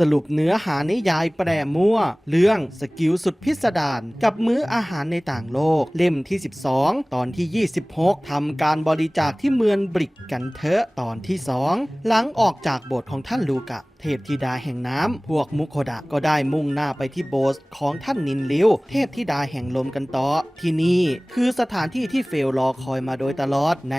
สรุปเนื้อหานิยายแปรมั่ว เรื่องสกิลสุดพิสดารกับมื้ออาหารในต่างโลก เล่มที่ 12 ตอนที่ 26ทำการบริจาคที่เมืองบริกกันเถอะตอนที่ 2 หลังออกจากโบสถ์ของท่านลูกะเทพธิดาแห่งน้ำ พวกมุโคดะก็ได้มุ่งหน้าไปที่โบสถ์ของท่านนินลิวเทพธิดาแห่งลมกันต่อ ที่นี่คือสถานที่ที่เฟลรอคอยมาโดยตลอด ใน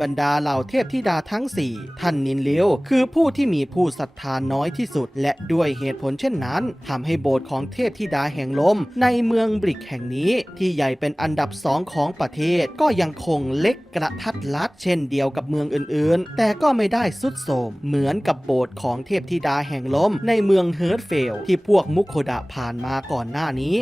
บรรดาเหล่าเทพธิดาทั้ง 4 ท่านนินลิวคือผู้ที่มีผู้ศรัทธาน้อยที่สุด และด้วยเหตุผลเช่นนั้นทำให้โบสถ์ของเทพธิดาแห่งลม ในเมืองบริกแห่งนี้ ที่ใหญ่เป็นอันดับสองของประเทศ ก็ยังคงเล็กกระทัดรัดเช่นเดียวกับเมืองอื่นๆ แต่ก็ไม่ได้สุดโทมเหมือนกับโบสถ์ของเทพธิดาแห่งแห่งลมในเมืองเฮิร์ตเฟลที่พวกมุโคดะผ่านมาก่อนหน้านี้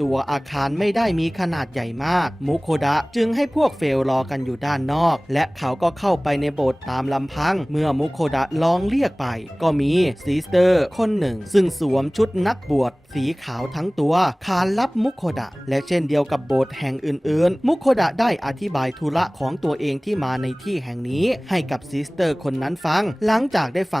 ตัวอาคารไม่ได้มีขนาดใหญ่มาก มุโคดะจึงให้พวกเฟลรอกันอยู่ด้านนอก และเขาก็เข้าไปในโบสถ์ตามลำพัง เมื่อมุโคดะลองเรียกไป ก็มีซีสเตอร์คนหนึ่ง ซึ่งสวมชุดนักบวชสีขาวทั้งตัวคานรับมุโคดะ และเช่นเดียวกับโบสถ์แห่งอื่นๆ มุโคดะได้อธิบายธุระของตัวเองที่มาในที่แห่งนี้ ให้กับซิสเตอร์คนนั้นฟัง หลังจากได้ฟั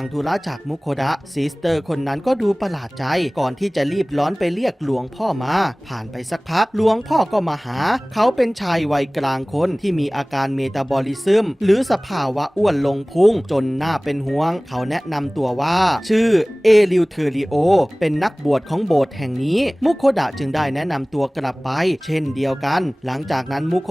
งธุระจากมุโคดะซิสเตอร์คนนั้นก็ดูประหลาดใจ ก่อนที่จะรีบร้อนไปเรียกหลวงพ่อมา ผ่านไปสักพักหลวงพ่อก็มาหา เขาเป็นชายวัยกลางคนที่มีอาการเมตาบอลิซึม หรือสภาวะอ้วนลงพุงจนหน่าเป็นห่วง เขาแนะนำตัวว่า ชื่อเอลิวเทอริโอ เป็นนักบวชของโบสถ์แห่งนี้ มุโคดะจึงได้แนะนำตัวกลับไป เช่นเดียวกัน หลังจากนั้นมุโค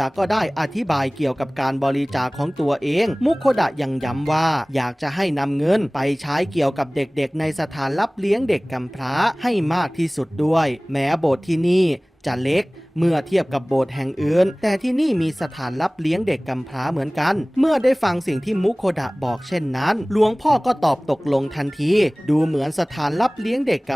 ดะก็ได้อธิบายเกี่ยวกับการบริจาคของตัวเอง มุโคดะยังย้ำว่า อยากจะให้นำเงินไปใช้เกี่ยวกับเด็กๆในสถานรับเลี้ยงเด็กกำพร้าให้มากที่สุดด้วย แม้โบสถ์ที่นี่จะเล็ก เมื่อเทียบกับโบสถ์แห่งอื่น แต่ที่นี่มีสถานรับเลี้ยงเด็กกำพร้าเหมือนกัน เมื่อได้ฟังสิ่งที่มุโคดะบอกเช่นนั้น หลวงพ่อก็ตอบตกลงทันที ดูเหมือนสถานรับเลี้ยงเด็กก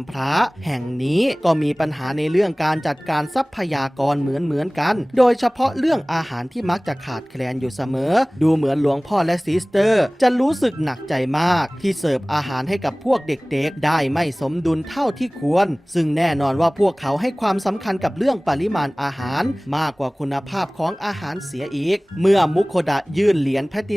ำพร้า แห่งนี้ก็มีปัญหาในเรื่องการจัดการทรัพยากรเหมือนเหมือนกัน โดยเฉพาะเรื่องอาหารที่มักจะขาดแคลนอยู่เสมอ ดูเหมือนหลวงพ่อและซิสเตอร์ จะรู้สึกหนักใจมาก ที่เสิร์ฟอาหารให้กับพวกเด็กๆ ได้ไม่สมดุลเท่าที่ควร ซึ่งแน่นอนว่าพวกเขาให้ความสำคัญกับเรื่องปริมาณอาหาร มากกว่าคุณภาพของอาหารเสียอีก เมื่อมุโคดะยื่นเหรียญแพตติ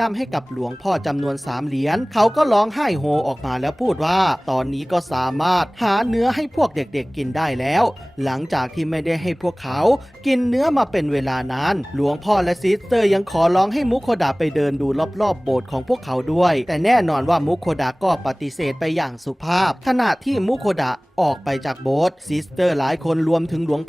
นัมให้กับหลวงพ่อจำนวน3เหรียญเขาก็ร้องไห้โฮออกมาแล้วพูดว่า ตอนนี้ก็สามารถหาเนื้อให้พวกเด็กๆกินได้แล้ว หลังจากที่ไม่ได้ให้พวกเขากินเนื้อมาเป็นเวลานานหลวงพ่อและซิสเตอร์ยังขอร้องให้มุโคดะไปเดินดูรอบๆโบสถ์ของพวกเขาด้วย แต่แน่นอนว่ามุโคดะก็ปฏิเสธไปอย่างสุภาพ ขณะที่มุโคดะออกไปจากโบสถ์ซิสเตอร์หลายคนรวมถึงหลวง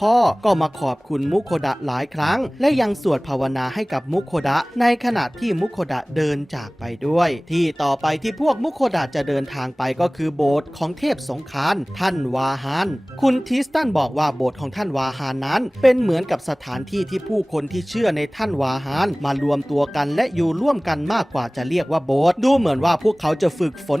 พ่อก็มาขอบคุณมุโคดะหลายครั้ง และยังสวดภาวนาให้กับมุโคดะ ในขณะที่มุโคดะเดินจากไปด้วย ที่ต่อไปที่พวกมุโคดะจะเดินทางไปก็คือโบสถ์ของเทพสงคานท่านวาฮานคุณทิสตันบอกว่าโบสถ์ของท่านวาฮานนั้น เป็นเหมือนกับสถานที่ที่ผู้คนที่เชื่อในท่านวาฮานมารวมตัวกันและอยู่ร่วมกันมากกว่าจะเรียกว่าโบสถ์ดูเหมือนว่าพวกเขาจะฝึกฝน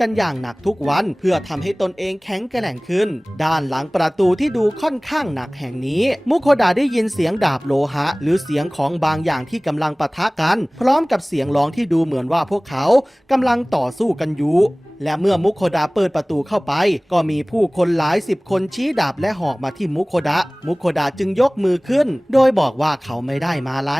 กันอย่างหนักทุกวัน เพื่อทำให้ตนเองแข็งแกร่งขึ้น ด้านหลังประตูที่ดูค่อนข้างหนักแห่งนี้ มุโคดาได้ยินเสียงดาบโลหะ หรือเสียงของบางอย่างที่กำลังปะทะกัน พร้อมกับเสียงร้องที่ดูเหมือนว่าพวกเขากำลังต่อสู้กันอยู่และเมื่อมุโคดะเปิดประตูเข้าไป ก็มีผู้คนหลายสิบคนชี้ดาบและหอกมาที่มุโคดะ มุโคดะจึงยกมือขึ้น โดยบอกว่าเขาไม่ได้มาร้า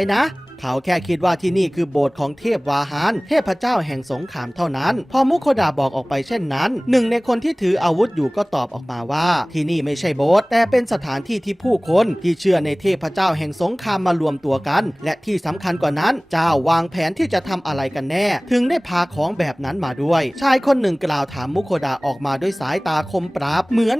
ยนะ เขาแค่คิดว่าที่นี่คือโบสถ์ของเทพวาหารเทพเจ้าแห่งสงครามเท่านั้น พอมุโคดาบอกออกไปเช่นนั้น หนึ่งในคนที่ถืออาวุธอยู่ก็ตอบออกมาว่า ที่นี่ไม่ใช่โบสถ์แต่เป็นสถานที่ที่ผู้คนที่เชื่อในเทพเจ้าแห่งสงครามมารวมตัวกัน และที่สำคัญกว่านั้น เจ้าวางแผนที่จะทำอะไรกันแน่ ถึงได้พาของแบบนั้นมาด้วย ชายคนหนึ่งกล่าวถามมุโคดาออกมาด้วยสายตาคมปราบเหมือน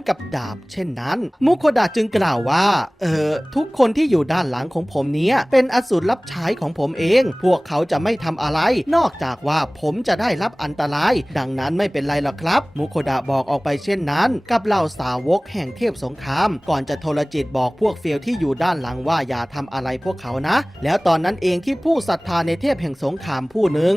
กับดาบ เช่นนั้น มุโคดาจึงกล่าวว่า เออทุกคนที่อยู่ด้านหลังของผมเนี้ยเป็นอสูรรับใช้ของผมเอง พวกเขาจะไม่ทำอะไร นอกจากว่าผมจะได้รับอันตราย ดังนั้นไม่เป็นไรหรอกครับ มุโคดะบอกออกไปเช่นนั้น กับเหล่าสาวกแห่งเทพสงคราม ก่อนจะโทรจิตบอกพวกเฟลที่อยู่ด้านหลังว่าอย่าทำอะไรพวกเขานะ แล้วตอนนั้นเองที่ผู้ศรัทธาในเทพแห่งสงครามผู้หนึ่ง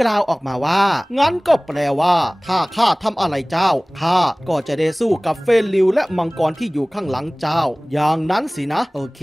กล่าวออกมาว่า งั้นก็แปลว่า ถ้าข้าทำอะไรเจ้าข้าก็จะได้สู้กับเฟลลิวและมังกรที่อยู่ข้างหลังเจ้า อย่างนั้นสินะ โอเค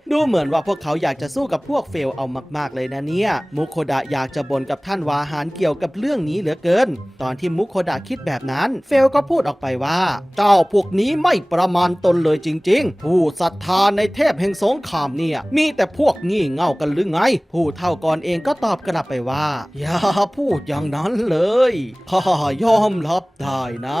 ดูเหมือนว่าพวกเขาอยากจะสู้กับพวกเฟลเอามากๆเลยนะเนี่ย มุโคดะอยากจะบ่นกับท่านวาหารเกี่ยวกับเรื่องนี้เหลือเกิน ตอนที่มุโคดะคิดแบบนั้น เฟลก็พูดออกไปว่า เจ้าพวกนี้ไม่ประมาณตนเลยจริง ๆ ผู้ศรัทธาในเทพแห่งสงครามเนี่ย มีแต่พวกงี่เง่ากันหรือไง ผู้เท่าก่อนเองก็ตอบกลับไปว่า อย่าพูดอย่างนั้นเลยข้ายอมรับได้นะ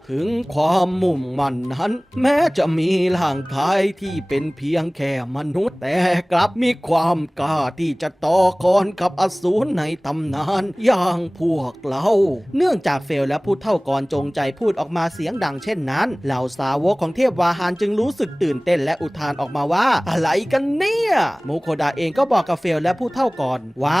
ถึงความมุ่งมั่นนั้น แม้จะมีร่างกายที่เป็นเพียงแค่มนุษย์แต่กลับมีความกล้าที่จะต่อกรกับอสูรในตำนานอย่างพวกเรา เนื่องจากเฟลและผู้เท่าก่อนจงใจพูดออกมาเสียงดังเช่นนั้น เหล่าสาวกของเทพวาหารจึงรู้สึกตื่นเต้นและอุทานออกมาว่า อะไรกันเนี่ยโมโคดาเองก็บอกกับเฟลและผู้เท่าก่อนว่า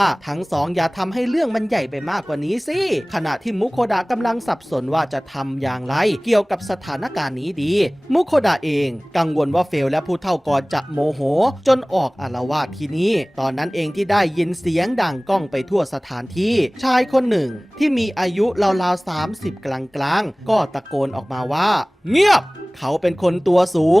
ทั้งสองอย่าทำให้เรื่องมันใหญ่ไปมากกว่านี้สิขณะที่มุโคดากำลังสับสนว่าจะทำอย่างไร เกี่ยวกับสถานการณ์นี้ดี มุโคดาเอง กังวลว่าเฟลและผู้เท่าก่อนจะโมโห จนออกอาละวาดที่นี่ตอนนั้นเองที่ได้ได้ยินเสียงดังก้องไปทั่วสถานที่ ชายคนหนึ่งที่มีอายุราวๆ30 กลางๆ ก็ตะโกนออกมาว่า เงียบ เขาเป็นคนตัวสูง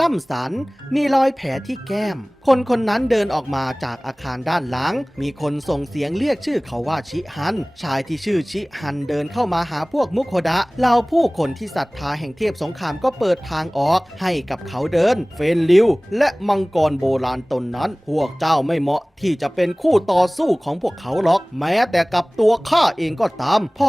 ล่ำสัน มีรอยแผลที่แก้ม คนคนนั้นเดินออกมาจากอาคารด้านหลัง มีคนส่งเสียงเรียกชื่อเขาว่าชิฮัน ชายที่ชื่อชิฮันเดินเข้ามาหาพวกมุโคดะเหล่าผู้คนที่ศรัทธาแห่งเทพสงครามก็เปิดทางออกให้กับเขาเดิน เฟนลิว และมังกรโบราณตนนั้น พวกเจ้าไม่เหมาะที่จะเป็นคู่ต่อสู้ของพวกเขาหรอก แม้แต่กับตัวข้าเองก็ตาม พอ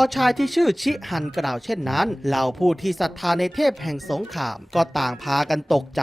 ชายที่ชื่อชิฮันกล่าวเช่นนั้น เหล่าผู้ที่ศรัทธาในเทพพแห่งสงคราม ก็ต่างพากันตกใจ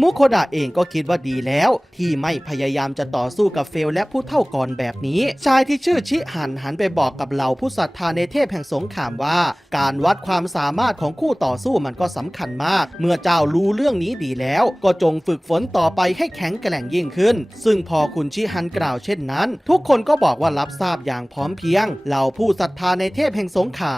มุโคดะเองก็คิดว่าดีแล้ว ที่ไม่พยายามจะต่อสู้กับเฟลและผู้เท่าก่อนแบบนี้ ชายที่ชื่อชิฮันหันไปบอกกับเหล่าผู้ศรัทธาในเทพแห่งสงครามว่า การวัดความสามารถของคู่ต่อสู้มันก็สำคัญมาก เมื่อเจ้ารู้เรื่องนี้ดีแล้ว ก็จงฝึกฝนต่อไปให้แข็งแกร่งยิ่งขึ้น ซึ่งพอคุณชิฮันกล่าวเช่นนั้น ทุกคนก็บอกว่ารับทราบอย่างพร้อมเพียง เหล่าผู้ศรัทธาในเทพแห่งสงครา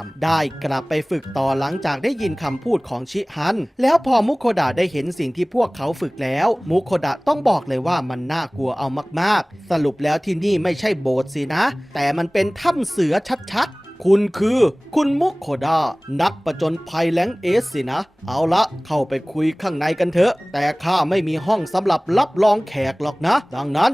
ม ได้กลับไปฝึกต่อหลังจากได้ยินคำพูดของชิฮัน แล้วพอมุโคดะได้เห็นสิ่งที่พวกเขาฝึกแล้ว มุโคดะต้องบอกเลยว่ามันน่ากลัวเอามากๆ สรุปแล้วที่นี่ไม่ใช่โบสถ์สินะ แต่มันเป็นถ้ำเสือชัดๆ คุณคือคุณมุกโคดา นักประจนภัยแหลงเอสสินะ เอาละเข้าไปคุยข้างในกันเถอะ แต่ข้าไม่มีห้องสำหรับรับรองแขกหรอกนะ ดังนั้น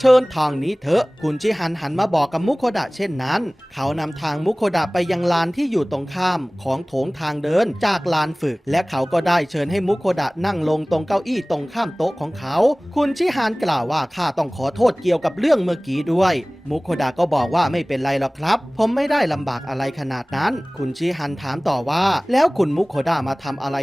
เชิญทางนี้เถอะ คุณชิฮันหันมาบอกกับมุกโคดะเช่นนั้น เขานำทางมุกโคดะไปยังลานที่อยู่ตรงข้ามของโถงทางเดินจากลานฝึก และเขาก็ได้เชิญให้มุกโคดะนั่งลงตรงเก้าอี้ตรงข้ามโต๊ะของเขา คุณชิฮันกล่าวว่าข้าต้องขอโทษเกี่ยวกับเรื่องเมื่อกี้ด้วย มุกโคดะก็บอกว่าไม่เป็นไรหรอกครับ ผมไม่ได้ลำบากอะไรขนาดนั้น คุณชิฮันถามต่อว่า แล้วคุณมุโคดะมาทำอะไร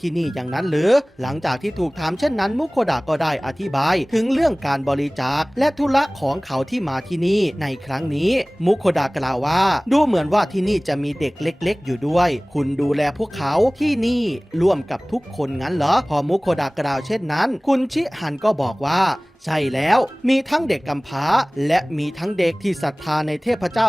ที่นี่อย่างนั้นหรือ หลังจากที่ถูกถามเช่นนั้นมุโคดะก็ได้อธิบายถึงเรื่องการบริจาค และธุระของเขาที่มาที่นี่ในครั้งนี้ มุโคดะกล่าวว่า ดูเหมือนว่าที่นี่จะมีเด็กเล็ก ๆ อยู่ด้วย คุณดูแลพวกเขาที่นี่ร่วมกับทุกคนงั้นเหรอพอมุโคดะกล่าวเช่นนั้น คุณชิฮันก็บอกว่า ใช่แล้วมีทั้งเด็กกำพร้า และมีทั้งเด็กที่ศรัทธาในเทพเจ้า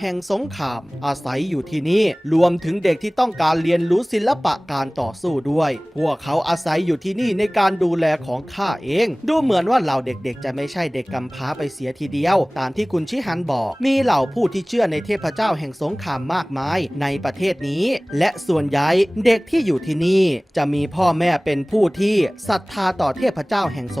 แห่งสงคราม อาศัยอยู่ที่นี่ รวมถึงเด็กที่ต้องการเรียนรู้ศิลปะการต่อสู้ด้วย พวกเขาอาศัยอยู่ที่นี่ในการดูแลของข้าเอง ดูเหมือนว่าเหล่าเด็กๆ จะไม่ใช่เด็กกำพร้าไปเสียทีเดียว ตามที่คุณชิฮันบอก มีเหล่าผู้ที่เชื่อในเทพเจ้าแห่งสงครามมากมายในประเทศนี้ และส่วนใหญ่เด็กที่อยู่ที่นี่ จะมีพ่อแม่เป็นผู้ที่ศรัทธาต่อเทพเจ้าแห่งส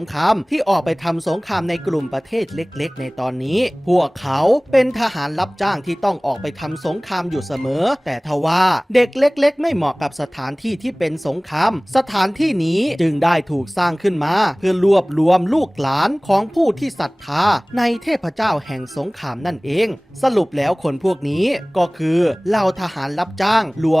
งครามที่ออกไปทำสงครามในกลุ่มประเทศเล็กๆ ในตอนนี้ พวกเขาเป็นทหารรับจ้างที่ต้องออกไปทำสงครามอยู่เสมอ แต่ทว่าเด็กเล็ก ๆ ไม่เหมาะกับสถานที่ที่เป็นสงคราม สถานที่นี้จึงได้ถูกสร้างขึ้นมา เพื่อรวบรวมลูกหลานของผู้ที่ศรัทธาในเทพเจ้าแห่งสงครามนั่นเอง สรุปแล้วคนพวกนี้ก็คือเหล่าทหารรับจ้างรว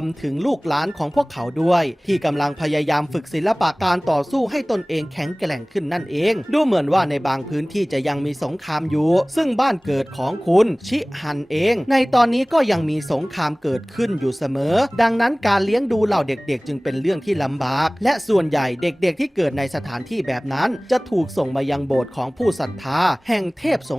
มถึงลูกหลานของพวกเขาด้วย ที่กำลังพยายามฝึกศิลปะการต่อสู้ให้ตนเองแข็งแกร่งขึ้นนั่นเอง ดูเหมือนว่าในบางพื้นที่จะยังมีสงครามอยู่ ซึ่งบ้านเกิดของคุณชิฮันเอง ในตอนนี้ก็ยังมีสงครามเกิดขึ้นอยู่เสมอ ดังนั้นการเลี้ยงดูเหล่าเด็กๆ จึงเป็นเรื่องที่ลำบาก และส่วนใหญ่เด็กๆ ที่เกิดในสถานที่แบบนั้น จะถูกส่งมายังโบสถ์ของผู้ศรัทธา แห่งเทพส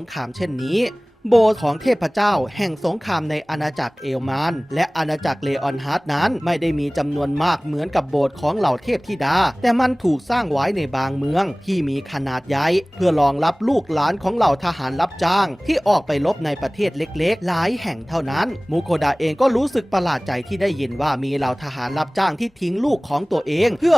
งครามเช่นนี้ โบสถ์ของเทพเจ้าแห่งสงครามในอาณาจักรเอลมาน และอาณาจักรเลออนฮาร์ดนั้นไม่ได้มีจำนวนมากเหมือนกับโบสถ์ของเหล่าเทพธิดา แต่มันถูกสร้างไว้ในบางเมืองที่มีขนาดใหญ่เพื่อรองรับลูกหลานของเหล่าทหารรับจ้าง ที่ออกไปรบในประเทศเล็กๆ หลายแห่งเท่านั้นมุโคดะเองก็รู้สึกประหลาดใจที่ได้ยินว่ามีเหล่าทหารรับจ้างที่ทิ้งลูกของตัวเอง เพื่อ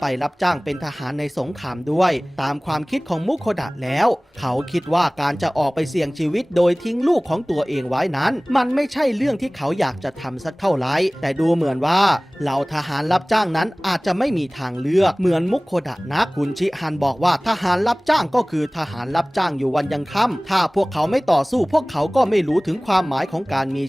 ไปรับจ้างเป็นทหารในสงครามด้วย ตามความคิดของมุโคดะแล้ว เขาคิดว่าการจะออกไปเสี่ยงชีวิตโดยทิ้งลูกูกของตัวเองไว้นั้น มันไม่ใช่เรื่องที่เขาอยากจะทำสักเท่าไหร่แต่ดูเหมือนว่าเหล่าทหารรับจ้างนั้นอาจจะไม่มีทางเลือกเหมือนมุโคดะนะคุณชิฮันบอกว่าทหารรับจ้างก็คือทหารรับจ้างอยู่วันยังค่ำถ้าพวกเขาไม่ต่อสู้ พวกเขาก็ไม่รู้ถึงความหมายของการมี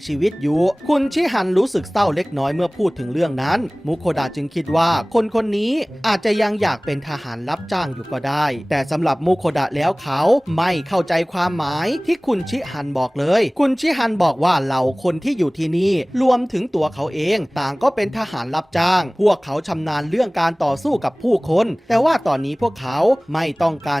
ชีวิตอยู่ คุณชิฮันรู้สึกเศร้าเล็กน้อยเมื่อพูดถึงเรื่องนั้น มุโคดะจึงคิดว่า คนคนนี้อาจจะยังอยากเป็นทหารรับจ้างอยู่ก็ได้ แต่สำหรับมุโคดะแล้วเขาไม่เข้าใจความหมายที่คุณชิฮันบอกเลย คุณชิฮันบอกว่าเหล่าคนที่อยู่ที่นี่รวมถึงตัวเขาเอง ต่างก็เป็นทหารรับจ้าง พวกเขาชำนาญเรื่องการต่อสู้กับผู้คน แต่ว่าตอนนี้พวกเขาไม่ต้องการ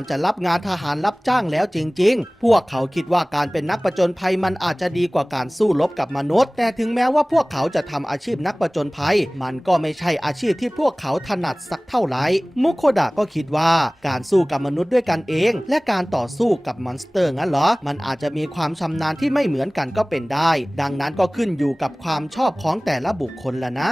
จะรับงานทหารรับจ้างแล้วจริง ๆ พวกเขาคิดว่าการเป็นนักประจนภัยมันอาจจะดีกว่าการสู้รบกับมนุษย์ แต่ถึงแม้ว่าพวกเขาจะทำอาชีพนักประจนภัย มันก็ไม่ใช่อาชีพที่พวกเขาถนัดสักเท่าไหร่มุโคดะก็คิดว่าการสู้กับมนุษย์ด้วยกันเอง และการต่อสู้กับมอนสเตอร์งั้นเหรอ มันอาจจะมีความชำนาญที่ไม่เหมือนกันก็เป็นได้ ดังนั้นก็ขึ้นอยู่กับความชอบของแต่ละบุคคลละนะ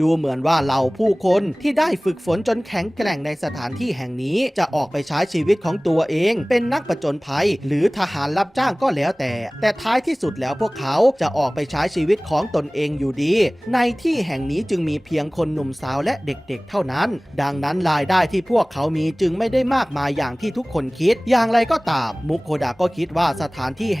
ดูเหมือนว่าเหล่าผู้คนที่ได้ฝึกฝนจนแข็งแกร่งในสถานที่แห่งนี้จะออกไปใช้ชีวิตของตัวเอง เป็นนักประจนภัย หรือทหารรับจ้างก็แล้วแต่ แต่ท้ายที่สุดแล้วพวกเขาจะออกไปใช้ชีวิตของตนเองอยู่ดี ในที่แห่งนี้จึงมีเพียงคนหนุ่มสาวและเด็กๆ เท่านั้น ดังนั้นรายได้ที่พวกเขามีจึงไม่ได้มากมายอย่างที่ทุกคนคิด อย่างไรก็ตาม มุกโคดะก็คิดว่าสถานที่แ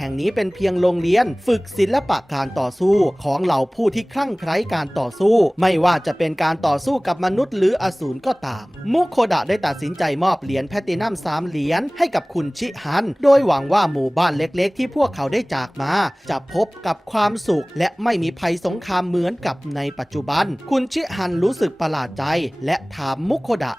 ห่งนี้เป็นเพียงยังโรงเรียน ฝึกศิลปะการต่อสู้ของเหล่าผู้ที่คลั่งไคล้การต่อสู้ ไม่ว่าจะเป็นการต่อสู้กับมนุษย์หรืออสูรก็ตาม มุโคดะได้ตัดสินใจมอบเหรียญแพตินัมสามเหรียญให้กับคุณชิฮัน โดยหวังว่าหมู่บ้านเล็กๆ ที่พวกเขาได้จากมา จะพบกับความสุข และไม่มีภัยสงครามเหมือนกับในปัจจุบัน คุณชิฮันรู้สึกประหลาดใจ และถามมุโคดะ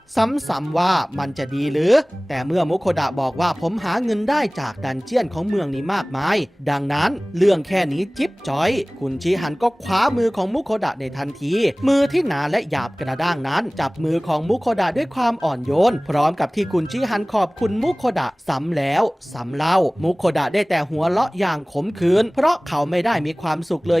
ซ้ำๆว่ามันจะดีหรือ แต่เมื่อมุโคดะบอกว่าผมหาเงินได้จากดันเจียนของเมืองนี้มากมายดัังนั้น เรื่องแค่นี้จิ๊บจอย คุณชิฮันก็คว้ามือของมุโคดะในทันที มือที่หนาและหยาบกระด้างนั้น จับมือของมุโคดะด้วยความอ่อนโยน พร้อมกับที่คุณชิฮันขอบคุณมุโคดะซ้ำแล้วซ้ำเล่า มุโคดะได้แต่หัวเราะอย่างขมขื่นเพราะเขาไม่ได้มีความสุขเลย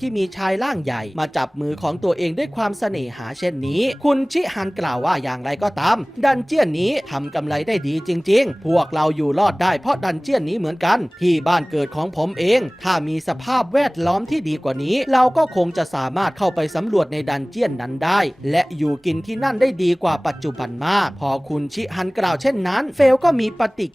ที่มีชายร่างใหญ่ มาจับมือของตัวเองด้วยความเสน่หาเช่นนี้ คุณชิฮันกล่าวว่าอย่างไรก็ตาม ดันเจียนนี้ทำกำไรได้ดีจริง ๆ พวกเราอยู่รอดได้เพราะดันเจียนนี้เหมือนกัน ที่บ้านเกิดของผมเองถ้ามีสภาพแวดล้อมที่ดีกว่านี้ เราก็คงจะสามารถเข้าไปสำรวจในดันเจียนนั้นได้ และอยู่กินที่นั่นได้ดีกว่าปัจจุบันมาก พอคุณชิฮันกล่าวเช่นนั้น เฟลก็มีปฏิ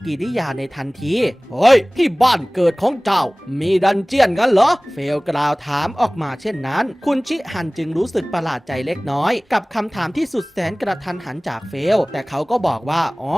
กิริยาในทันที เฮ้ย ที่บ้านเกิดของเจ้า มีดันเจียนกันเหรอ เฟลกล่าวถามออกมาเช่นนั้น คุณชิฮันจึงรู้สึกประหลาดใจเล็กน้อย กับคำถามที่สุดแสนกระทันหันจากเฟล แต่เขาก็บอกว่า อ๋อ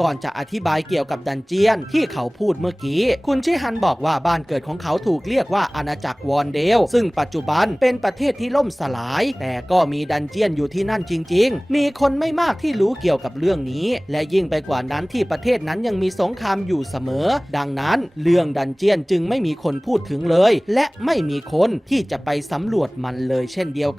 ก่อนจะอธิบายเกี่ยวกับดันเจียนที่เขาพูดเมื่อกี้ คุณชิฮันบอกว่าบ้านเกิดของเขาถูกเรียกว่าอาณาจักรวอนเดล ซึ่งปัจจุบันเป็นประเทศที่ล่มสลาย แต่ก็มีดันเจียนอยู่ที่นั่นจริง ๆ มีคนไม่มากที่รู้เกี่ยวกับเรื่องนี้ และยิ่งไปกว่านั้นที่ประเทศนั้นยังมีสงครามอยู่เสมอ ดังนั้นเรื่องดันเจียนจึงไม่มีคนพูดถึงเลย และไม่มีคนที่จะไปสำรวจมันเลยเช่นเดียว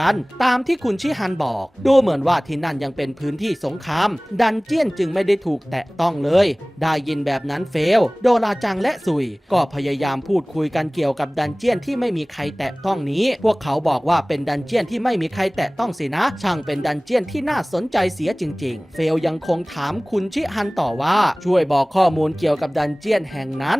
กัน ตามที่คุณชิฮันบอก ดูเหมือนว่าที่นั่นยังเป็นพื้นที่สงคราม ดันเจียนจึงไม่ได้ถูกแตะต้องเลย ได้ยินแบบนั้นเฟล โดราจังและซุยก็พยายามพูดคุยกันเกี่ยวกับดันเจียนที่ไม่มีใครแตะต้องนี้ พวกเขาบอกว่าเป็นดันเจียนที่ไม่มีใครแตะต้องสินะ ช่างเป็นดันเจียนที่น่าสนใจเสียจริง ๆ เฟลยังคงถามคุณชิฮันต่อว่า ช่วยบอกข้อมูลเกี่ยวกับดันเจียนแห่งนั้น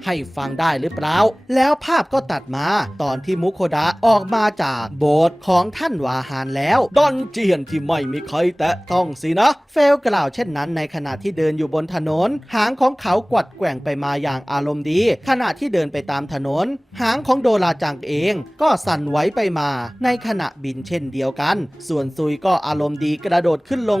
ให้ฟังได้หรือเปล่า แล้วภาพก็ตัดมาตอนที่มุโคดะออกมาจากโบสถ์ของท่านวาฮานแล้ว ดันเจียนที่ไม่มีใครแตะต้องสินะ เฟลกล่าวเช่นนั้นในขณะที่เดินอยู่บนถนน หางของเขากวัดแกว่งไปมาอย่างอารมณ์ดี ขณะที่เดินไปตามถนน หางของโดราจังเองก็สั่นไหวไปมาในขณะบินเช่นเดียวกัน ส่วนซุยก็อารมณ์ดีกระโดดขึ้นลง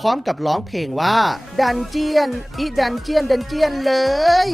พร้อมกับร้องเพลงว่า ดันเจียน อีดันเจียนดันเจียนเลย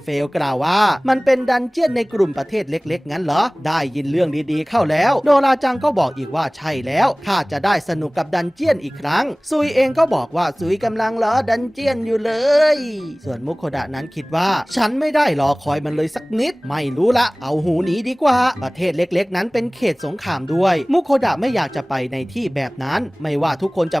เฟลกล่าวว่า มันเป็นดันเจียนในกลุ่มประเทศเล็ก ๆ งั้นเหรอ ได้ยินเรื่องดีๆเข้าแล้ว โดราจังก็บอกอีกว่าใช่แล้วข้าจะได้สนุกกับดันเจียนอีกครั้ง ซุยเองก็บอกว่าซุยกำลังรอดันเจียนอยู่เลย ส่วนมุโคดะนั้นคิดว่า ฉันไม่ได้รอคอยมันเลยสักนิด ไม่รู้ละ เอาหูหนีดีกว่า ประเทศเล็กๆ นั้นเป็นเขตสงครามด้วย มุโคดะไม่อยากจะไปในที่แบบนั้น ไม่ว่าทุกคนจะ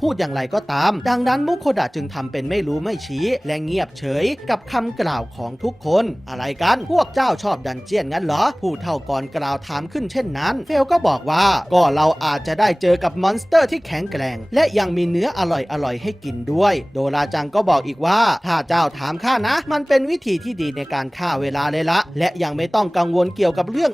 พูดอย่างไรก็ตาม ดังนั้นมุโคดะจึงทำเป็นไม่รู้ไม่ชี้ และเงียบเฉยกับคำกล่าวของทุกคนอะไรกัน พวกเจ้าชอบดันเจียนงั้นเหรอ ผู้เท่าก่อนกล่าวถามขึ้นเช่นนั้น เฟลก็บอกว่าก็เราอาจจะได้เจอกับมอนสเตอร์ที่แข็งแกร่ง และยังมีเนื้ออร่อยๆให้กินด้วย โดราจังก็บอกอีกว่า ถ้าเจ้าถามข้านะ มันเป็นวิธีที่ดีในการฆ่าเวลาเลยละ และยังไม่ต้องกังวลเกี่ยวกับเรื่อง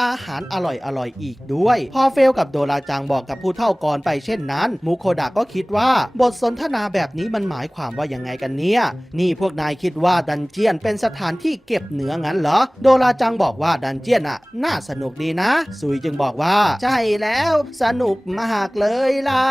อาหารอร่อยๆอีกด้วย พอเฟลกับโดราจังบอกกับผู้เท่าก่อนไปเช่นนั้นมุโคดะก็คิดว่าบทสนทนาแบบนี้มันหมายความว่ายังไงกันเนี่ยนี่พวกนายคิดว่าดันเจียนเป็นสถานที่เกก็บเนื้องั้นเหรอ โดราจังบอกว่าดันเจียนอะน่าสนุกดีนะ ซุยจึงบอกว่า ใช่แล้วสนุกมากเลยล่ะ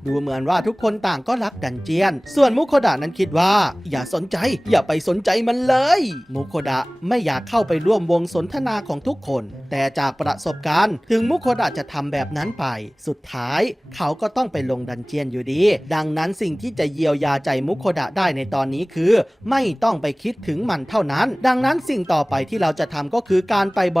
ดูเหมือนว่าทุกคนต่างก็รักดันเจียน ส่วนมุโคดะนั้นคิดว่า อย่าสนใจ อย่าไปสนใจมันเลย มุโคดะไม่อยากเข้าไปร่วมวงสนทนาของทุกคน แต่จากประสบการณ์ ถึงมุโคดะจะทำแบบนั้นไป สุดท้าย เขาก็ต้องไปลงดันเจียนอยู่ดี ดังนั้นสิ่งที่จะเยียวยาใจมุโคดะได้ในตอนนี้คือ ไม่ต้องไปคิดถึงมันเท่านั้น ดังนั้นสิ่งต่อไปที่เราจะทำก็คือการไปบ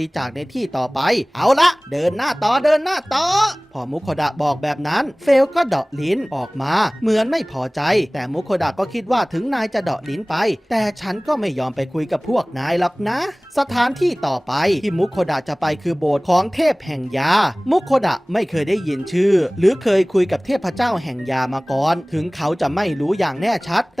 ริจาคในที่ต่อไป เอาละเดินหน้าต่อเดินหน้าต่อพอมุโคดะบอกแบบนั้น เฟลก็เดาะลิ้นออกมา เหมือนไม่พอใจ แต่มุโคดะก็คิดว่าถึงนายจะเดาะลิ้นไป แต่ฉันก็ไม่ยอมไปคุยกับพวกนายหรอกนะ สถานที่ต่อไปที่มุโคดะจะไปคือโบสถ์ของเทพแห่งยา มุโคดะไม่เคยได้ยินชื่อ หรือเคยคุยกับเทพเจ้าแห่งยามาก่อน ถึงเขาจะไม่รู้อย่างแน่ชัด แ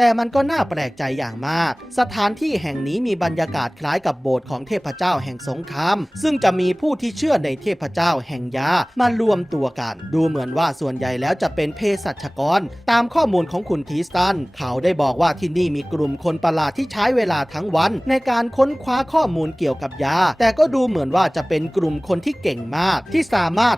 ต่มันก็น่าแปลกใจอย่างมาก สถานที่แห่งนี้มีบรรยากาศคล้ายกับโบสถ์ของเทพเจ้าแห่งสงคราม ซึ่งจะมีผู้ที่เชื่อในเทพเจ้าแห่งยามารวมตัวกัน ดูเหมือนว่าส่วนใหญ่แล้วจะเป็นเภสัชกร ตามข้อมูลของคุณทีสตัน เขาได้บอกว่าที่นี่มีกลุ่มคนประหลาดที่ใช้เวลาทั้งวัน ในการค้นคว้าข้อมูลเกี่ยวกับยา แต่ก็ดูเหมือนว่าจะเป็นกลุ่มคนที่เก่งมาก ที่สามารถ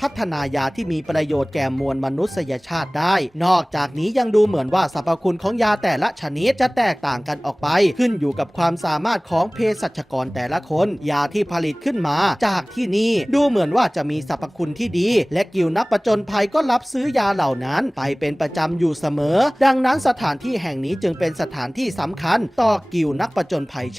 พัฒนายาที่มีประโยชน์แก่มวลมนุษยชาติได้ นอกจากนี้ยังดูเหมือนว่าสรรพคุณของยาแต่ละชนิดจะแตกต่างกันออกไป ขึ้นอยู่กับความสามารถของเภสัชกรแต่ละคน ยาที่ผลิตขึ้นมา จากที่นี่ดูเหมือนว่าจะมีสรรพคุณที่ดี และกิวนักประจนภัยก็รับซื้อยาเหล่านั้น ไปเป็นประจำอยู่เสมอ ดังนั้นสถานที่แห่งนี้จึงเป็นสถานที่สำคัญ ต่อกิวนักประจนภัยเ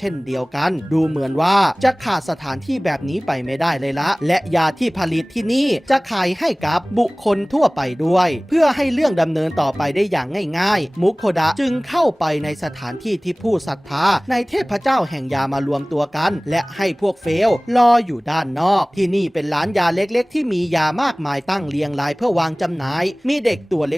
ช่นเดียวกัน ดูเหมือนว่าจะขาดสถานที่แบบนี้ไปไม่ได้เลยละ และยาที่ผลิตที่นี่จะขายให้กับบุคคลทั่วไปด้วย เพื่อให้เรื่องดำเนินต่อไปได้อย่างง่ายๆ มุโคดะจึงเข้าไปในสถานที่ที่ผู้ศรัทธาในเทพเจ้าแห่งยามารวมตัวกัน และให้พวกเฟลรออยู่ด้านนอก ที่นี่เป็นร้านยาเล็กๆ ที่มียามากมายตั้งเรียงรายเพื่อวางจำหน่าย มีเด็กตัวเ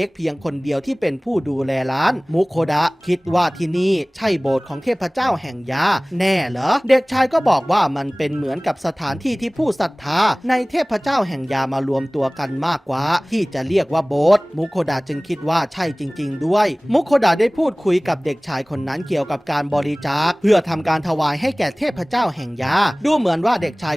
ล็กๆ เพียงคนเดียวที่เป็นผู้ดูแลร้าน มุโคดะคิดว่าที่นี่ใช่โบสถ์ของเทพเจ้าแห่งยา แน่เหรอ เด็กชชายก็บอกว่ามันเป็นเหมือนกับสถานที่ที่ผู้ศรัทธาในเทพเจ้าแห่งยามารวมตัวกันมากกว่า ที่จะเรียกว่าโบสถ์มุโคดะจึงคิดว่าใช่จริง ๆ ด้วย มุโคดะได้พูดคุยกับเด็กชายคนนั้นเกี่ยวกับการบริจาค เพื่อทำการถวายให้แก่เทพเจ้าแห่งยา ดูเหมือนว่าเด็กชาย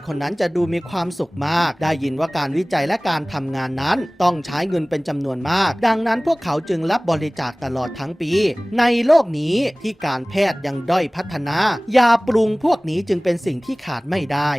คนนั้นจะดูมีความสุขมาก ได้ยินว่าการวิจัยและการทำงานนั้น ต้องใช้เงินเป็นจำนวนมาก ดังนั้นพวกเขาจึงรับบริจาคตลอดทั้งปี ในโลกนี้ที่การแพทย์ยังด้อยพัฒนายาปรุงพวกนี้จึงเป็นสิ่งที่ขาดไม่ได้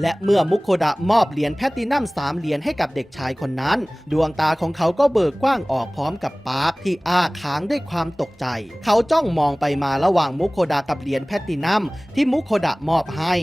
และเมื่อมุโคดะมอบเหรียญแพตตินัมสามเหรียญให้กับเด็กชายคนนั้น ดวงตาของเขาก็เบิกกว้างออกพร้อมกับปากที่อ้าค้างด้วยความตกใจ เขาจ้องมองไปมาระหว่างมุโคดะกับเหรียญแพตตินัมที่มุโคดะมอบให้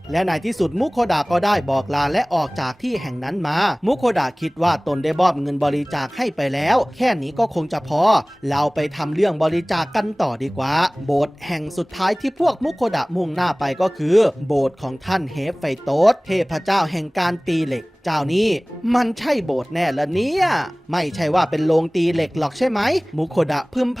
และในที่สุดมุโคดะก็ได้บอกลาและออกจากที่แห่งนั้นมา มุโคดะคิดว่าตนได้บอบเงินบริจาคให้ไปแล้ว แค่นี้ก็คงจะพอ เราไปทำเรื่องบริจาคกันต่อดีกว่า โบสถ์แห่งสุดท้ายที่พวกมุโคดะมุ่งหน้าไปก็คือ โบสถ์ของท่านเฮฟไฟโตสเทพเจ้าแห่งการตีเหล็ก เจ้านี้มันใช่โบสถ์แน่ละเนี่ย ไม่ใช่ว่าเป็นโรงตีเหล็กหรอกใช่ไหมมุโคดะพึมพ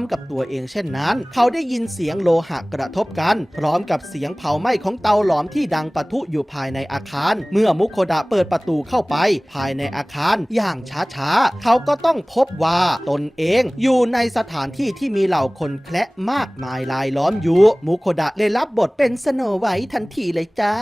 ำกับตัวเองเช่นนั้น เขาได้ยินเสียงโลหะกระทบกัน พร้อมกับเสียงเผาไหม้ของเตาหลอมที่ดังปะทุอยู่ภายในอาคาร เมื่อมุโคดะเปิดประตูเข้าไป ภายในอาคารอย่างช้าๆ เขาก็ต้องพบว่าตนเองอยู่ในสถานที่ที่มีเหล่าคนแคละมากมายลายล้อมอยู่มุโคดะได้รับบทเป็นสโนไวท์ทันทีเลยจ้า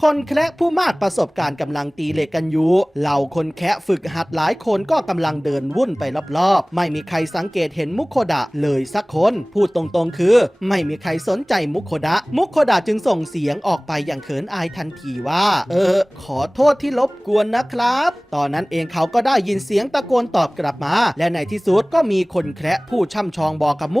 คนแคะผู้มากประสบการณ์กำลังตีเหล็กกันอยู่เหล่าคนแคะฝึกหัดหลายคนก็กำลังเดินวุ่นไปรอบๆ ไม่มีใครสังเกตเห็นมุคโคดะเลยสักคน พูดตรงๆ คือ ไม่มีใครสนใจมุคโคดะ มุคโคดะจึงส่งเสียงออกไปอย่างเขินอายทันทีว่า เออ ขอโทษที่รบกวนนะครับ ตอนนั้นเองเขาก็ได้ยินเสียงตะโกนตอบกลับมา และในที่สุดก็มีคนแคะผู้ช่ำชองบอกกับมุ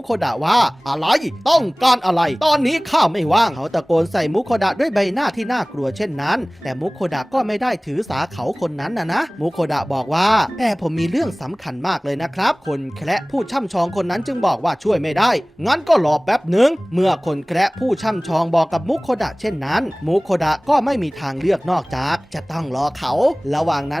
คโคดะว่า อะไร ต้องการอะไร ตอนนี้ข้าไม่ว่างเขาตะโกนใส่มุคโคดะด้วยใบหน้าที่น่ากลัวเช่นนั้น แต่มุคโคดะก็ไม่ได้ถือสาเขาคนนั้นนะนะมุคโคดะบอกว่า แต่ผมมีเรื่องสำคัญมากเลยนะครับ คนแคระผู้ช่ำชองคนนั้นจึงบอกว่าช่วยไม่ได้ งั้นก็รอแป๊บหนึ่งเมื่อคนแคระผู้ช่ำชองบอกกับมุคโคดะเช่นนั้นมุคโคดะก็ไม่มีทางเลือกนอกจาก จะต้องรอเขา ระหว่างนั้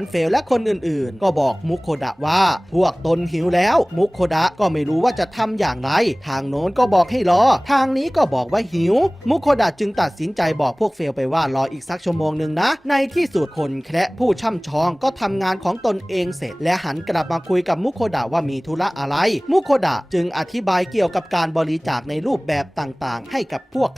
นเฟลและคนอื่นๆ ก็บอกมุคโคดะว่า พวกตนหิวแล้วมุคโคดะก็ไม่รู้ว่าจะทำอย่างไร ทางโน้นก็บอกให้รอ ทางนี้ก็บอกว่าหิว มุคโคดะจึงตัดสินใจบอกพวกเฟลไปว่ารออีกสักชั่วโมงหนึ่งนะ ในที่สุดคนแคระผู้ช่ำชองก็ทำงานของตนเองเสร็จ และหันกลับมาคุยกับมุโคดะว่ามีธุระอะไร มุโคดะจึงอธิบายเกี่ยวกับการบริจาคในรูปแบบต่างๆ ให้กับพวก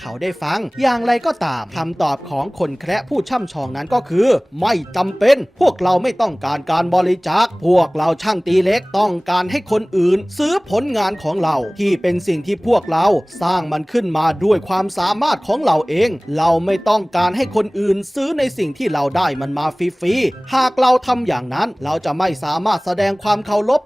เขาได้ฟัง อย่างไรก็ตามคำตอบของคนแคระผู้ช่ำชองนั้นก็คือ ไม่จำเป็น พวกเราไม่ต้องการการบริจาค พวกเราช่างตีเล็กต้องการให้คนอื่น ซื้อผลงานของเราที่เป็นสิ่งที่พวกเราสร้างมันขึ้นมาด้วยความสามารถของเราเอง เราไม่ต้องการให้คนอื่นซื้อในสิ่งที่เราได้มันมาฟรีๆ หากเราทำอย่างนั้นเราจะไม่สามารถแสดงความเคารพ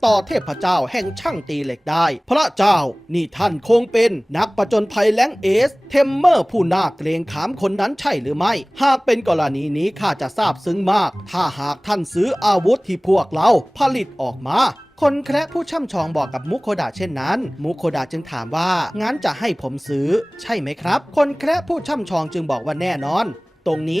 ต่อเทพเจ้าแห่งช่างตีเหล็กได้ พระเจ้านี่ท่านคงเป็นนักประจนภัยแลงเอส เทมเมอร์ผู้น่าเกรงขามคนนั้นใช่หรือไม่ หากเป็นกรณีนี้ข้าจะทราบซึ้งมาก ถ้าหากท่านซื้ออาวุธที่พวกเราผลิตออกมาคนแคระผู้ช่ำชองบอกกับมุคโคดะเช่นนั้น มุคโคดะจึงถามว่างั้นจะให้ผมซื้อ ใช่ไหมครับ คนแคระผู้ช่ำชองจึงบอกว่าแน่นอน ตรงนี้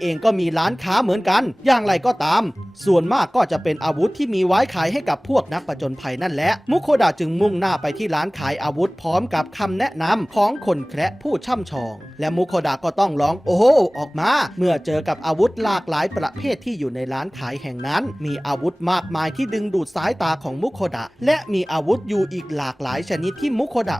เองก็มีร้านค้าเหมือนกัน อย่างไรก็ตาม ส่วนมากก็จะเป็นอาวุธที่มีไว้ขายให้กับพวกนักประจนภัยนั่นแหละ มุคโคดะจึงมุ่งหน้าไปที่ร้านขายอาวุธพร้อมกับคำแนะนำของคนแคระผู้ช่ำชอง และมุคโคดะก็ต้องร้องโอ้โหออกมา เมื่อเจอกับอาวุธหลากหลายประเภทที่อยู่ในร้านขายแห่งนั้น มีอาวุธมากมายที่ดึงดูดสายตาของมุคโคดะ และมีอาวุธอยู่อีกหลากหลายชนิดที่มุคโคดะ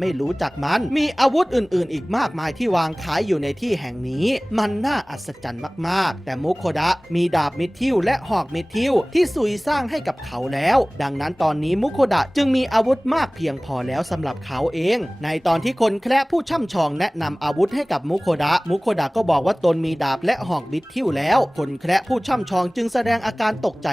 ไม่รู้จักมัน มีอาวุธอื่น ๆ อีกมากมายที่วางขายอยู่ในที่แห่งนี้ มันน่าอัศจรรย์มากๆ แต่มุคโคดะมีดาบมิทิวและหอกมิทิวที่ซุยสร้างให้กับเขาแล้ว ดังนั้นตอนนี้มุคโคดะจึงมีอาวุธมากเพียงพอแล้วสำหรับเขาเอง ในตอนที่คนแคระผู้ช่ำชองแนะนำอาวุธให้กับมุคโคดะมุคโคดะก็บอกว่าตนมีดาบและหอกมิทิวแล้ว คนแคระผู้ช่ำชองจึงแสดงอาการตกใจ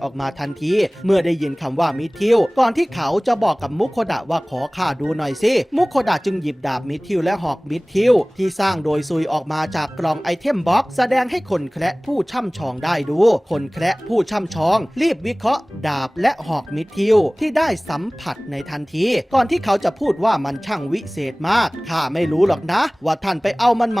ออกมาทันที เมื่อได้ยินคำว่ามิทิวก่อนที่เขาจะบอกกับมุคโคดะว่าขอข้าดูหน่อยสิมุคโคดะจึงหยิบดาบมิทิวและหอกมิทิวที่สร้างโดยซุยออกมาจากกล่องไอเทมบ็อกแสดงให้คนแคระผู้ช่ำชองได้ดู คนแคระผู้ช่ำชอง รีบวิเคราะห์ ดาบและหอกมิทิวที่ได้สัมผัสในทันที ก่อนที่เขาจะพูดว่ามันช่างวิเศษมากข้าไม่รู้หรอกนะ ว่าท่านไปเอามันม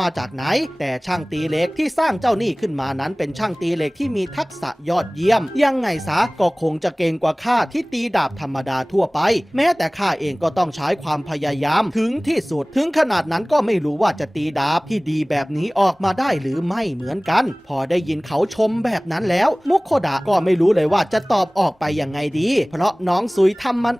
าจากไหน แต่ช่างตีเหล็กที่สร้างเจ้านี่ขึ้นมานั้นเป็นช่างตีเหล็กที่มีทักษะยอดเยี่ยม ยังไงซะก็คงจะเก่งกว่าข้าที่ตีดาบธรรมดาทั่วไป แม้แต่ข้าเองก็ต้องใช้ความพยายามถึงที่สุด ถึงขนาดนั้นก็ไม่รู้ว่าจะตีดาบที่ดีแบบนี้ออกมาได้หรือไม่เหมือนกัน พอได้ยินเขาชมแบบนั้นแล้ว มุคโคดะก็ไม่รู้เลยว่าจะตอบออกไปยังไงดี เพราะน้องซุยทำมัน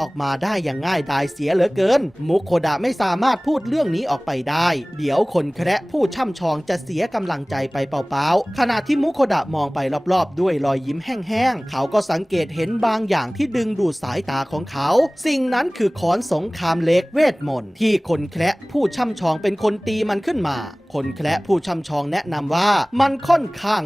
ออกมาได้อย่างง่ายดายเสียเหลือเกิน มุคโคดะไม่สามารถพูดเรื่องนี้ออกไปได้ เดี๋ยวคนแคระผู้ช่ำชองจะเสียกำลังใจไปเปล่าๆขณะที่มุคโคดะมองไปรอบๆ ด้วยรอยยิ้มแห้งๆเขาก็สังเกตเห็นบางอย่างที่ดึงดูดสายตาของเขา สิ่งนั้นคือขอนสงครามเล็กเวทมนต์ที่คนแคระผู้ช่ำชองเป็นคนตีมันขึ้นมา คนแคระผู้ช่ำชองแนะนำว่า มันค่อนข้าง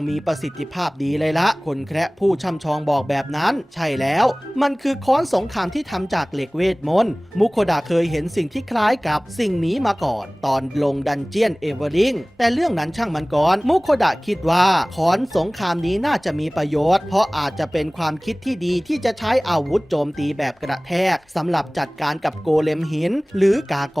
มีประสิทธิภาพดีเลยละ คนแคระผู้ช่ำชองบอกแบบนั้น ใช่แล้ว มันคือค้อนสงครามที่ทำจากเหล็กเวทมนต์มุคโคดะเคยเห็นสิ่งที่คล้ายกับสิ่งนี้มาก่อน ตอนลงดันเจียนเอเวอริงแต่เรื่องนั้นช่างมันก่อน มุคโคดะคิดว่าค้อนสงครามนี้น่าจะมีประโยชน์ เพราะอาจจะเป็นความคิดที่ดีที่จะใช้อาวุธโจมตีแบบกระแทกสำหรับจัดการกับโกเลมหิน หรือกาก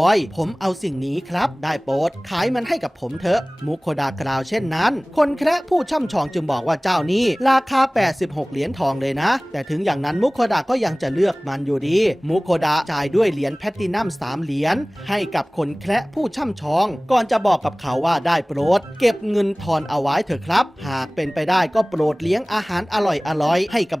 อย ผมเอาสิ่งนี้ครับ ได้โปรดขายมันให้กับผมเถอะ มุคโคดากล่าวเช่นนั้น คนแคระผู้ช่ำชองจึงบอกว่าเจ้านี้ ราคา 86 เหรียญทองเลยนะ แต่ถึงอย่างนั้นมุคโคดะก็ยังจะเลือกมันอยู่ดี มุคโคดะจ่ายด้วยเหรียญแพตตินัม3เหรียญให้กับคนแคระผู้ช่ำชอง ก่อนจะบอกกับเขาว่าได้โปรด เก็บเงินทอนเอาไว้เถอะครับ หากเป็นไปได้ก็โปรดเลี้ยงอาหารอร่อยๆให้กับ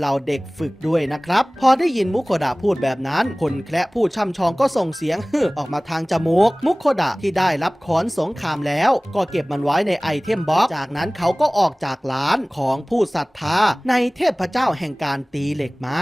เราเด็กฝึกด้วยนะครับ พอได้ยินมุคโคดะพูดแบบนั้น คนแคระผู้ช่ำชองก็ส่งเสียงฮึออกมาทางจมูก มุคโคดะที่ได้รับขอนสงครามแล้วก็เก็บมันไว้ในไอเทมบ็อกจากจากนั้นเขาก็ออกจากร้านของผู้ศรัทธาในเทพเจ้าแห่งการตีเหล็กมา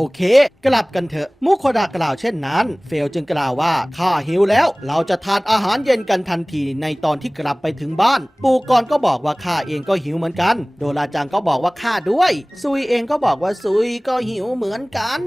โอเค กลับกันเถอะ มุโคดากล่าวเช่นนั้น เฟลจึงกล่าวว่าข้าหิวแล้ว เราจะทานอาหารเย็นกันทันทีในตอนที่กลับไปถึงบ้าน ปูกรก็บอกว่าข้าเองก็หิวเหมือนกัน โดราจังก็บอกว่าข้าด้วย ซุยเองก็บอกว่าซุยก็หิวเหมือนกัน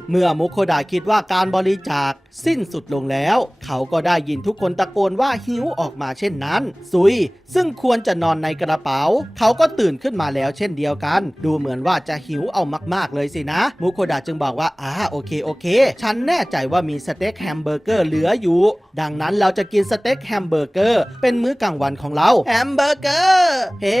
เมื่อมุโคดาคิดว่าการบริจาคสิ้นสุดลงแล้ว เขาก็ได้ยินทุกคนตะโกนว่าหิวออกมาเช่นนั้น ซุย ซึ่งควรจะนอนในกระเป๋า เขาก็ตื่นขึ้นมาแล้วเช่นเดียวกัน ดูเหมือนว่าจะหิวเอามาก ๆ เลยสินะ มุโคดาจึงบอกว่าอ่าโอเคโอเค ฉันแน่ใจว่ามีสเต็กแฮมเบอร์เกอร์เหลืออยู่ ดังนั้นเราจะกินสเต็กแฮมเบอร์เกอร์เป็นมื้อกลางวันของเราแฮมเบอร์เกอร์เฮ้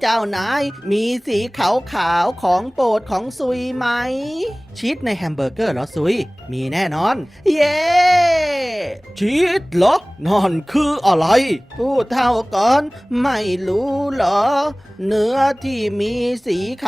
เจ้านาย มีสีขาวๆของโปรดของซุยไหมชีสในแฮมเบอร์เกอร์เหรอซุย มีแน่นอน เย้ชีสเหรอนั่นคืออะไรผู้เท่าก่อน ไม่รู้เหรอ เนื้อที่มีสีข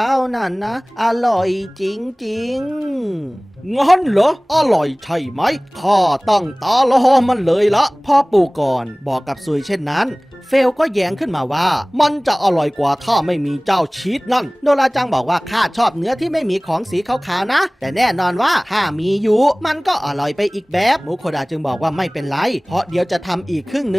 าวๆนั่นนะ อร่อยจริงๆงั้นเหรอ อร่อยใช่ไหม ข้าตั้งตารอมันเลยละ พ่อปู่ก่อนบอกกับซุยเช่นนั้นเฟลก็แย้งขึ้นมาว่า มันจะอร่อยกว่าถ้าไม่มีเจ้าชีสนั่น โดราจังบอกว่าข้าชอบเนื้อที่ไม่มีของสีขาวๆนะ แต่แน่นอนว่าถ้ามีอยู่ มันก็อร่อยไปอีกแบบมุโคดาจึงบอกว่าไม่เป็นไร เพราะเดี๋ยวจะทำอีกครึ่งห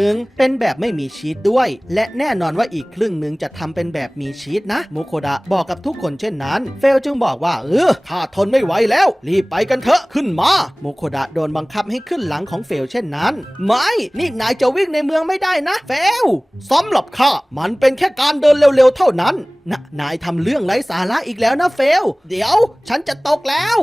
นึ่งเป็นแบบไม่มีชีสด้วย และแน่นอนว่าอีกครึ่งหนึ่งจะทำเป็นแบบมีชีสนะมุโคดาบอกกับทุกคนเช่นนั้น เฟลจึงบอกว่าเออข้าทนไม่ไหวแล้ว รีบไปกันเถอะขึ้นมาโมโคดาโดนบังคับให้ขึ้นหลังของเฟลเช่นนั้น ไม่ นี่นายจะวิ่งในเมืองไม่ได้นะ เฟลสำหรับข้ามันเป็นแค่การเดินเร็วๆเท่านั้นนะนายทำเรื่องไร้สาระอีกแล้วนะเฟล เดี๋ยว ฉันจะตกแล้ว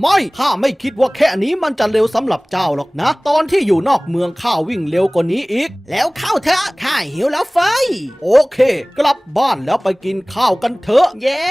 ไม่ข้าไม่คิดว่าแค่นี้มันจะเร็วสำหรับเจ้าหรอกนะ ตอนที่อยู่นอกเมืองข้าวิ่งเร็วกว่านี้อีก แล้วเข้าเถอะข้าหิวแล้วเฟยโอเค กลับบ้านแล้วไปกินข้าวกันเถอะ เย้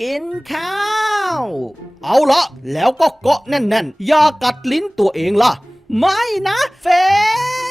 กินข้าว เอาละแล้วก็เกาะแน่นๆอย่ากัดลิ้นตัวเองล่ะ ไม่นะ เฟย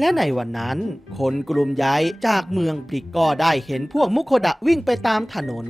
และในวันนั้น คนกลุ่มใหญ่จากเมืองปริกก็ได้เห็นพวกมุโคดะวิ่งไปตามถนน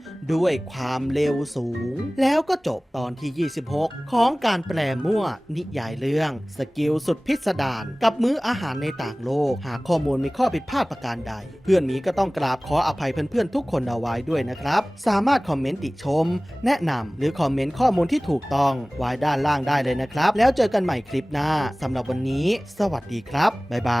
ด้วยความเร็วสูง แล้วก็จบตอนที่ 26 ของการแปลมั่ว นิยายเรื่อง สกิลสุดพิสดารกับมื้ออาหารในต่างโลก หากข้อมูลมีข้อผิดพลาดประการใด เพื่อนมีก็ต้องกราบขออภัยเพื่อนๆทุกคนเอาไว้ด้วยนะครับ สามารถคอมเมนต์ติชม แนะนำหรือคอมเมนต์ข้อมูลที่ถูกต้องไว้ด้านล่างได้เลยนะครับ แล้วเจอกันใหม่คลิปหน้าสำหรับวันนี้ สวัสดีครับบ๊ายบาย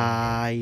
าย